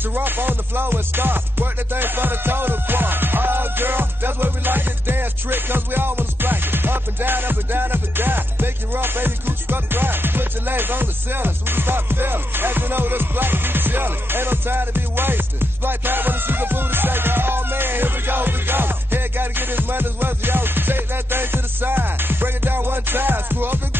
Catch her up on the floor and stop. Work the thing for the total quad. Oh, girl, that's what we like to dance trick, cause we all wanna splash it. Up and down, up and down, up and down. Make your rock, baby, cooch rub and. Put your legs on the ceiling so we can start feeling. As you know, this block keep chilling. Ain't no time to be wasted. Like that when the super booty shaker. Oh man, here we go, here we go. Head gotta get his money's worth, yo. Take that thing to the side. Break it down one time. Screw up the